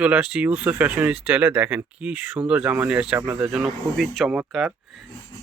চলে আসছি ইউসুফ ফ্যাশন স্টাইলে দেখেন কি সুন্দর জামা নিয়ে আসছে আপনাদের জন্য। খুবই চমৎকার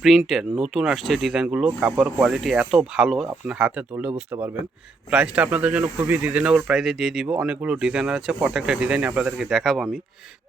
প্রিন্টের নতুন আসছে ডিজাইনগুলো। কাপড় কোয়ালিটি এত ভালো, আপনার হাতে ধরলে বুঝতে পারবেন। প্রাইসটা আপনাদের জন্য খুবই রিজনেবল প্রাইসে দিয়ে দিব। অনেকগুলো ডিজাইনার আছে, প্রত্যেকটা ডিজাইন আপনাদেরকে দেখাবো আমি।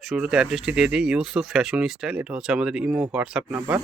শুরুতে অ্যাড্রেসটি দিয়ে দিই ইউসুফ ফ্যাশন স্টাইল এটা হচ্ছে আমাদের ইমো হোয়াটসঅ্যাপ নাম্বার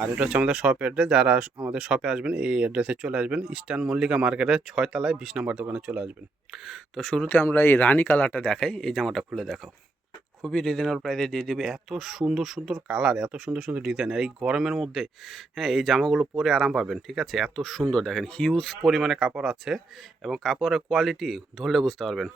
আর এটা হচ্ছে আমাদের শপ অ্যাড্রেস যারা আমাদের শপে আসবেন, এই অ্যাড্রেসে চলে আসবেন ইস্টার্ন মল্লিকা মার্কেটের ছয়তলায় বিশ নম্বর দোকানে চলে আসবেন। তো শুরুতে আমরা এই রানী কালারটা দেখাই, এই জামাটা খুলে দেখাও। খুবই রিজনেবল প্রাইসে দিয়ে দেবে, এত সুন্দর সুন্দর কালার এত সুন্দর সুন্দর ডিজাইন আর এই গরমের মধ্যে হ্যাঁ এই জামাগুলো পরে আরাম পাবেন, ঠিক আছে? এত সুন্দর, দেখেন হিউজ পরিমাণে কাপড় আছে, এবং কাপড়ের কোয়ালিটি ধরলে বুঝতে পারবেন।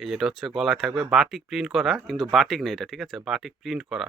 এই যেটা হচ্ছে গলায় থাকবে বাটিক প্রিন্ট করা, কিন্তু বাটিক নেই এটা, ঠিক আছে? বাটিক প্রিন্ট করা।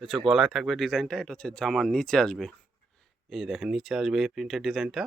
হচ্ছে গলায় থাকবে ডিজাইনটা, এটা হচ্ছে জামার নিচে আসবে। এই যে দেখেন, নিচে আসবে এই প্রিন্টের ডিজাইনটা।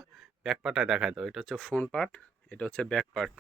ব্যাক পার্টটা দেখায় দাও, এটা হচ্ছে ফ্রন্ট পার্ট এটা হচ্ছে ব্যাক পার্ট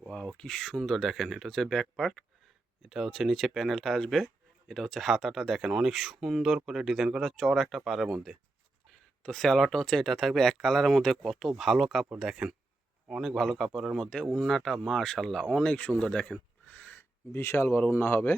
ওয়াও, কি সুন্দর দেখেন, এটা হচ্ছে ব্যাক পার্ট এটা হচ্ছে নিচে প্যানেলটা আসবে, এটা হচ্ছে হাতাটা দেখেন, অনেক সুন্দর করে ডিজাইন করা চড় একটা পাড়ের মধ্যে। তো স্যালোয়ারটা হচ্ছে, এটা থাকবে এক কালারের মধ্যে, কত ভালো কাপড় দেখেন। অনেক ভালো কাপড়ের মধ্যে। উন্নাটা মাশাল্লাহ অনেক সুন্দর দেখেন। বিশাল বড় উন্না হবে।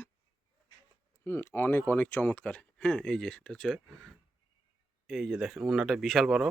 হুম, অনেক অনেক চমৎকার। হ্যাঁ এই যে, এটা হচ্ছে এই যে দেখেন, উন্নাটা বিশাল বড়।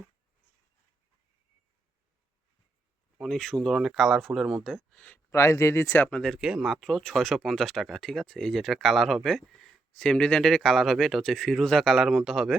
অনেক সুন্দর, অনেক কালারফুলের মধ্যে। প্রাইস দিয়ে দিচ্ছে আপনাদেরকে মাত্র ছয়শো পঞ্চাশ টাকা, ঠিক আছে? এই যেটার কালার হবে সেম ডিজাইনেরই কালার হবে, এটা হচ্ছে ফিরুজা কালার মতো হবে।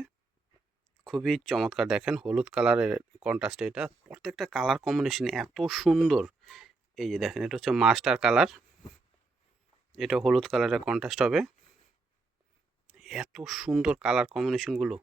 খুবই চমৎকার দেখেন। হলুদ কালারের কন্ট্রাস্ট এটা। প্রত্যেকটা কালার কম্বিনেশন এত সুন্দর। এই যে দেখেন, এটা হচ্ছে মাস্টার কালার এটা হলুদ কালারের কন্ট্রাস্ট হবে। এত সুন্দর কালার কম্বিনেশনগুলো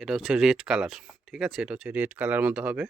এটা হচ্ছে রেড কালার ঠিক আছে? এটা হচ্ছে রেড কালার মধ্যে হবে।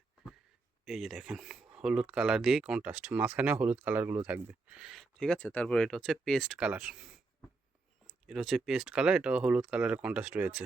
এই যে দেখেন, হলুদ কালার দিয়েই কন্ট্রাস্ট মাঝখানে হলুদ কালারগুলো থাকবে। ঠিক আছে? তারপর এটা হচ্ছে পেস্ট কালার এটা হচ্ছে পেস্ট কালার এটা হলুদ কালারের কন্ট্রাস্ট রয়েছে।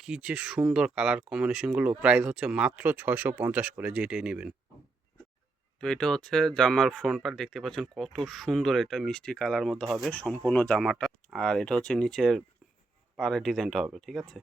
কি যে সুন্দর কালার কম্বিনেশনগুলো প্রাইস হচ্ছে মাত্র ছয়শো পঞ্চাশ করে যেটাই নেবেন। তো এটা হচ্ছে জামার ফ্রন্ট পার্ট দেখতে পাচ্ছেন কত সুন্দর এটা মিষ্টি কালার মধ্যে হবে সম্পূর্ণ জামাটা। আর এটা হচ্ছে নিচের পাড়ের ডিজাইনটা হবে, ঠিক আছে?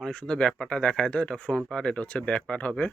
অনেক সুন্দর ব্যাক পার্টটা দেখায় দেয় এটা ফ্রন্ট পার্ট এটা হচ্ছে ব্যাক পার্ট হবে।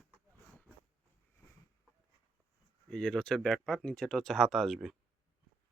এই যে এটা হচ্ছে ব্যাক পার্ট নিচেটা হচ্ছে হাতা আসবে।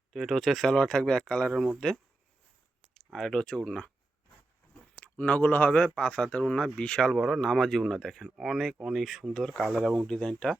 তো এটা হচ্ছে সালোয়ার থাকবে এক কালারের মধ্যে। আর এটা হচ্ছে উড়না উন্নাগুলো হবে, পাঁচ হাতের উন্না বিশাল বড়, নামাজি উন্না দেখেন। অনেক অনেক সুন্দর কালার এবং ডিজাইনটা।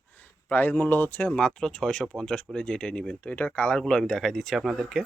প্রাইস মূল্য হচ্ছে মাত্র ছয়শো পঞ্চাশ করে যেটাই নেবেন। তো এটার কালারগুলো আমি দেখাই দিচ্ছি আপনাদেরকে।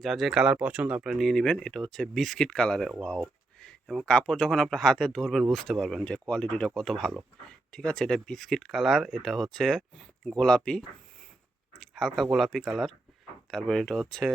যার যে কালার পছন্দ আপনারা নিয়ে নেবেন, এটা হচ্ছে বিস্কিট কালারের, ওয়াও। এবং কাপড় যখন আপনার হাতে ধরবেন, বুঝতে পারবেন যে কোয়ালিটিটা কত ভালো। ঠিক আছে? এটা বিস্কিট কালার, এটা হচ্ছে গোলাপি, হালকা গোলাপি কালার। তারপরে এটা হচ্ছে,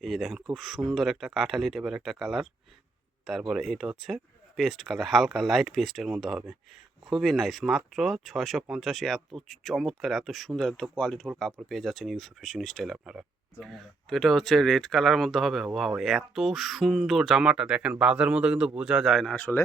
এই যে দেখেন, খুব সুন্দর একটা কাঠালি টাইপের একটা কালার। তারপরে এটা হচ্ছে পেস্ট কালার হালকা লাইট পেস্টের মধ্যে হবে। খুবই নাইস মাত্র ছয়শো পঞ্চাশে এত চমৎকার এত সুন্দর এত কোয়ালিটিফুল কাপড় পেয়ে যাচ্ছেন ইউসুফ ফ্যাশন স্টাইল আপনারা। তো এটা হচ্ছে রেড কালার মধ্যে হবে ওয়াও এত সুন্দর জামাটা দেখেন বাজার মধ্যে কিন্তু বোঝা যায় না আসলে।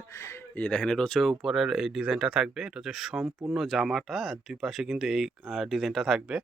এই যে দেখেন এটা হচ্ছে উপরের এই ডিজাইনটা থাকবে এটা হচ্ছে সম্পূর্ণ জামাটা দুই পাশে কিন্তু এই ডিজাইনটা থাকবে।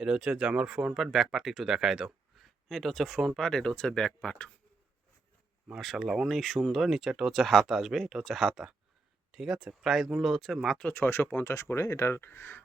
এটা হচ্ছে জামার ফ্রন্ট পার্ট ব্যাক পার্ট একটু দেখায় দাও। হ্যাঁ এটা হচ্ছে ফ্রন্ট পার্ট এটা হচ্ছে ব্যাক পার্ট মার্শাল্লাহ অনেক সুন্দর। নিচেরটা হচ্ছে হাতা আসবে, এটা হচ্ছে হাতা। ঠিক আছে? প্রাইস মূল্য হচ্ছে মাত্র ছয়শো পঞ্চাশ করে। এটার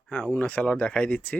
হ্যাঁ উন্না স্যালোয়ার দেখাই দিচ্ছি।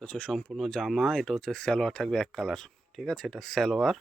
হচ্ছে সম্পূর্ণ জামা, এটা হচ্ছে স্যালোয়ার থাকবে এক কালার। ঠিক আছে? এটা স্যালোয়ার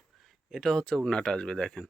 এটা হচ্ছে উন্নাটা আসবে, দেখেন।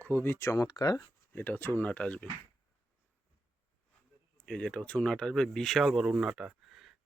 খুবই চমৎকার, এটা হচ্ছে উন্নাটা আসবে। এই যেটা হচ্ছে উন্নাটা আসবে, বিশাল বড় উন্নাটা।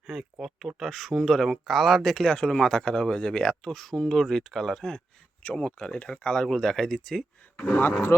হ্যাঁ কতটা সুন্দর এবং কালার দেখলে আসলে মাথা খারাপ হয়ে যাবে। এত সুন্দর রেড কালার হ্যাঁ? চমৎকার। এটার কালারগুলো দেখাই দিচ্ছি। মাত্র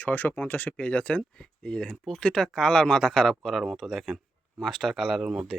ছয়শো পঞ্চাশে পেয়ে যাচ্ছেন। এই যে দেখেন, প্রতিটা কালার মাথা খারাপ করার মতো দেখেন, মাস্টার কালারের মধ্যে।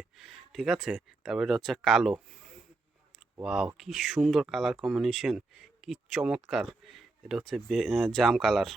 ঠিক আছে? তারপর এটা হচ্ছে কালো। ওয়াও, কি সুন্দর কালার কম্বিনেশন, কি চমৎকার। এটা হচ্ছে জাম কালার।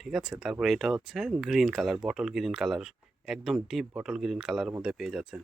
ঠিক আছে? তারপর এটা হচ্ছে green colour, bottle green colour. একদম ডিপ বটল গ্রিন কালারের মধ্যে পেয়ে যাচ্ছেন।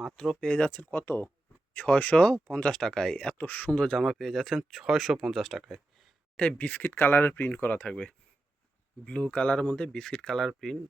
মাত্র পেয়ে যাচ্ছেন কত? ছয়শো পঞ্চাশ টাকায়। এত সুন্দর জামা পেয়ে যাচ্ছেন ছয়শো পঞ্চাশ টাকায়। এটাই বিস্কিট কালারের প্রিন্ট করা থাকবে। ব্লু কালারের মধ্যে বিস্কিট কালার প্রিন্ট।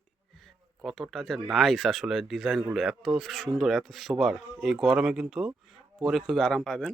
কতটা যে নাইস আসলে ডিজাইনগুলো। এত সুন্দর, এত সোবার। এই গরমে কিন্তু পরে খুবই আরাম পাবেন।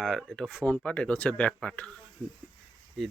আর এটা ফ্রন্ট পার্ট এটা হচ্ছে ব্যাক পার্ট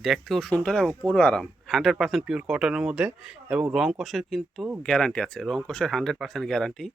দেখতেও সুন্দর এবং পুরো আরাম। হান্ড্রেড পার্সেন্ট পিওর কটনের মধ্যে এবং রং কষের কিন্তু গ্যারান্টি আছে। রং কষের হান্ড্রেড পার্সেন্ট গ্যারান্টি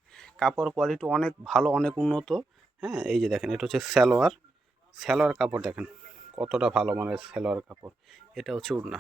কাপড় কোয়ালিটি অনেক ভালো, অনেক উন্নত। হ্যাঁ এই যে দেখেন, এটা হচ্ছে সালোয়ার। সালোয়ার কাপড় দেখেন, কতটা ভালো মানের সালোয়ার কাপড়। এটা হচ্ছে উড়না।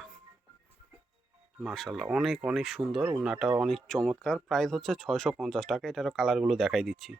মার্শাল্লাহ অনেক অনেক সুন্দর। উন্নাটা অনেক চমৎকার। প্রাইস হচ্ছে ছয়শো পঞ্চাশ টাকা। এটারও কালারগুলো দেখাই দিচ্ছি।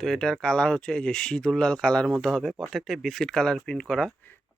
তো এটার কালার হচ্ছে এই যে সিঁদুর লাল কালার মধ্যে হবে। প্রত্যেকটাই বিস্কিট কালার প্রিন্ট করা।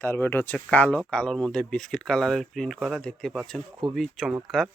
তারপর এটা হচ্ছে কালো। কালোর মধ্যে বিস্কিট কালারের প্রিন্ট করা। দেখতে পাচ্ছেন, খুবই চমৎকার।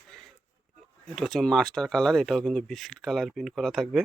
এটা হচ্ছে মাস্টার কালার। এটাও কিন্তু বিস্কিট কালার প্রিন্ট করা থাকবে।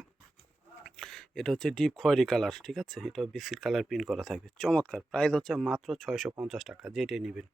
এটা হচ্ছে ডিপ খয়েরি কালার ঠিক আছে? এটাও বিস্কিট কালার প্রিন্ট করা থাকবে। চমৎকার। প্রাইস হচ্ছে মাত্র ছয়শো পঞ্চাশ টাকা, যেটাই নেবেন।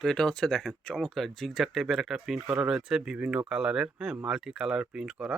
তো এটা হচ্ছে দেখেন, চমৎকার। জিগজাক টাইপের একটা প্রিন্ট করা রয়েছে, বিভিন্ন কালারের হ্যাঁ মাল্টি কালার প্রিন্ট করা।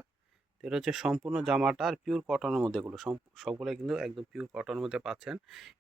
তো এটা হচ্ছে সম্পূর্ণ জামাটা আর পিওর কটনের মধ্যে এগুলো। সবগুলো কিন্তু একদম পিওর কটনের মধ্যে পাচ্ছেন।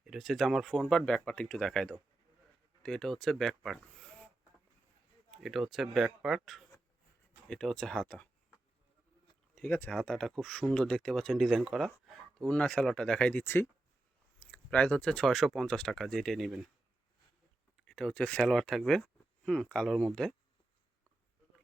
এটা হচ্ছে জামার ফ্রন্ট পার্ট ব্যাক পার্ট একটু দেখাই দাও। তো এটা হচ্ছে ব্যাক পার্ট এটা হচ্ছে ব্যাক পার্ট এটা হচ্ছে হাতা। ঠিক আছে? হাতাটা খুব সুন্দর দেখতে পাচ্ছেন ডিজাইন করা। তো উন্না সালোয়ারটা দেখাই দিচ্ছি। প্রাইস হচ্ছে ছয়শো পঞ্চাশ টাকা, যেটাই নেবেন। এটা হচ্ছে সালোয়ার থাকবে, হুম, কালোর মধ্যে।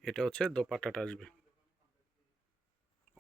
এটা হচ্ছে দোপাট্টাটা আসবে।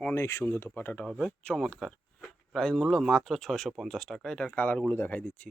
অনেক সুন্দর দোপাট্টাটা হবে, চমৎকার। প্রাইস মূল্য মাত্র ছয়শো পঞ্চাশ টাকা, এটার কালারগুলো দেখাই দিচ্ছি।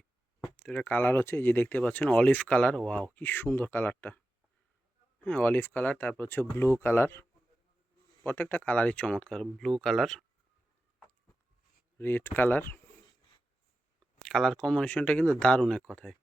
তো এটার কালার হচ্ছে, এই যে দেখতে পাচ্ছেন অলিভ কালার ওয়াও কি সুন্দর কালারটা হ্যাঁ অলিভ কালার তারপর হচ্ছে ব্লু কালার প্রত্যেকটা কালারই চমৎকার blue colour red colour colour কম্বিনেশনটা কিন্তু দারুণ এক কথায়।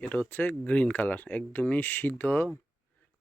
এটা হচ্ছে গ্রিন কালার একদমই সিদ্ধ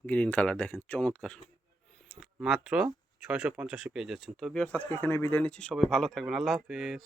গ্রিন কালার দেখেন চমৎকার। মাত্র ছয়শো পঞ্চাশে পেয়ে যাচ্ছেন। তো বিয়ার আজকে এখানে বিদায় নিচ্ছি। সবাই ভালো থাকবেন। আল্লাহ হাফেজ।